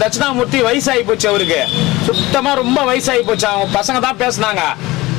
தட்சிணாமூர்த்தி வயசாகி போச்சு அவருக்கு. சுத்தமா ரொம்ப வயசாகி போச்சு. அவங்க பசங்க தான் பேசுனாங்க.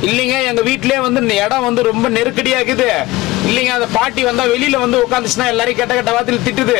இல்லைங்க எங்க வீட்டிலே வந்து இந்த இடம் வந்து ரொம்ப நெருக்கடியா இருக்குது இல்லைங்க அந்த பாட்டி வந்தா வெளியில வந்து உட்காந்துச்சுன்னா எல்லாரையும் கெட்ட கெட்ட வார்த்தையில திட்டுது.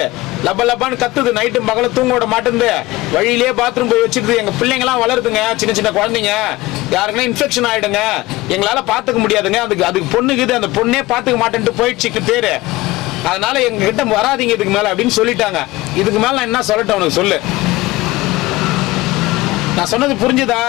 லப்ப லப்பான்னு கத்துது. நைட்டு பகல தூங்க விட மாட்டேங்குது வழியிலேயே பாத்ரூம் போய் வச்சிருது எங்க பிள்ளைங்களாம் வளருதுங்க. சின்ன சின்ன குழந்தைங்க. யாருக்குன்னா இன்ஃபெக்ஷன் ஆகிடுங்க எங்களால பார்த்துக்க முடியாதுங்க. அதுக்கு அதுக்கு பொண்ணுக்குது. அந்த பொண்ணே பார்த்துக்க மாட்டேன்ட்டு போயிடுச்சு பேர். அதனால எங்ககிட்ட வராதீங்க இதுக்கு மேல அப்படின்னு சொல்லிட்டாங்க. இதுக்கு மேல நான் என்ன சொல்லட்டேன் உனக்கு சொல்லு. நான் சொன்னது புரிஞ்சுதா?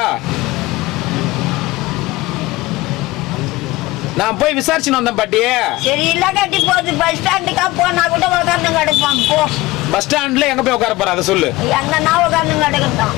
நான் போய் விசாரிச்சுன்னு வந்தேன் பாட்டி. சரி இல்ல கட்டி போகுது பஸ் ஸ்டாண்டுக்கா போனா கூட உட்காந்து கிடப்பான். போ. பஸ் ஸ்டாண்ட்ல எங்க போய் உட்கார போற? அதை சொல்லு. எங்கன்னா உட்காந்து கிடக்கட்டும்.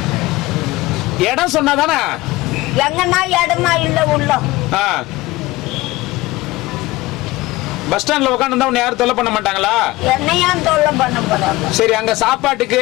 இடம் சொன்னாதானே? எங்கன்னா இடமா இல்ல உள்ள. பஸ் ஸ்டாண்ட்ல உட்காந்து உன்னை யாரும் தொல்லை பண்ண மாட்டாங்களா? என்னையான் தொல்லை பண்ண போறாங்க. சரி அங்க சாப்பாட்டுக்கு